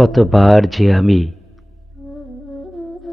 কতবার যে আমি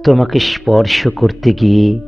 তোমাকে স্পর্শ করতে গিয়ে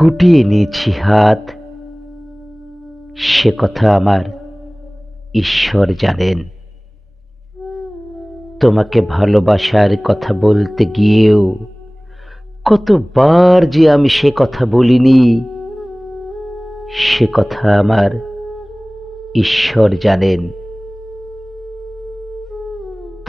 গুটিয়ে নিয়েছি হাত, সে কথা আমার ঈশ্বর জানেন। তোমাকে ভালোবাসার কথা বলতে গিয়েও কতবার যে আমি সে কথা বলিনি, সে কথা আমার ঈশ্বর জানেন।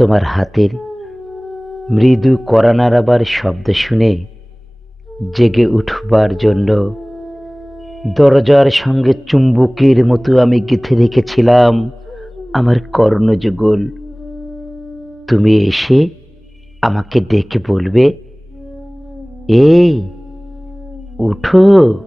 তোমার হাতের মৃদু কড়া নাড়াবার শব্দ শুনে জেগে উঠবার জন্য দরজার সঙ্গে চুম্বকের মতো আমি গেঁথে রেখেছিলাম আমার কর্ণযুগল। তুমি এসে আমাকে ডেকে বলবে, এই, উঠো।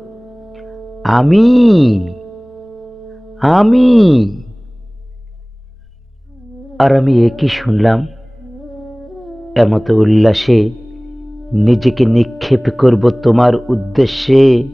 আমি আমি আর আমি একই শুনলাম, এমতো উল্লাসে নিজেকে নিক্ষেপ করব তোমার উদ্দেশ্যে।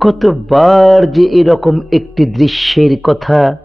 কতবার যে এরকম একটি দৃশ্যের কথা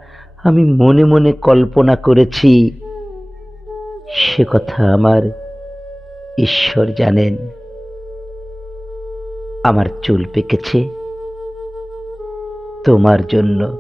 আমি মনে মনে কল্পনা করেছি, সে কথা আমার ঈশ্বর জানেন। আমার চুল পেকেছে তোমার জন্য।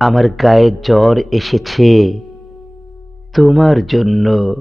আমার গায়ে জ্বর এসেছে। তোমার জন্য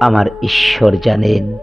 আমার ঈশ্বর জানেন।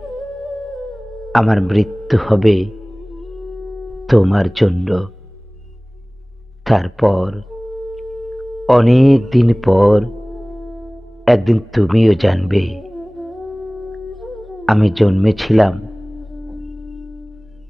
আমার মৃত্যু হবে তোমার জন্য। তারপর অনেক দিন পর একদিন তুমিও জানবে। আমি জন্মেছিলাম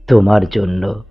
তোমার জন্য।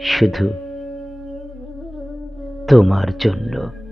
শুধু তোমার জন্য।